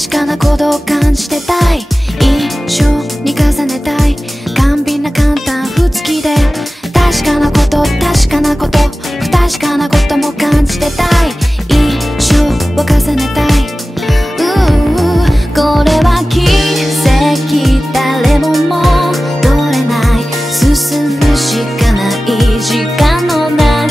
確かなことを感じてた